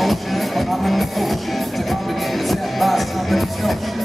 ocean, I'm in the ocean. To come again, it's step by step, it's notion.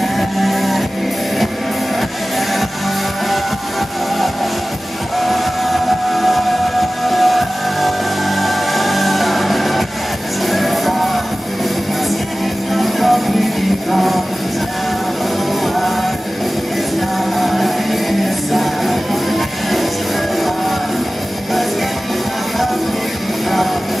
Obrigado.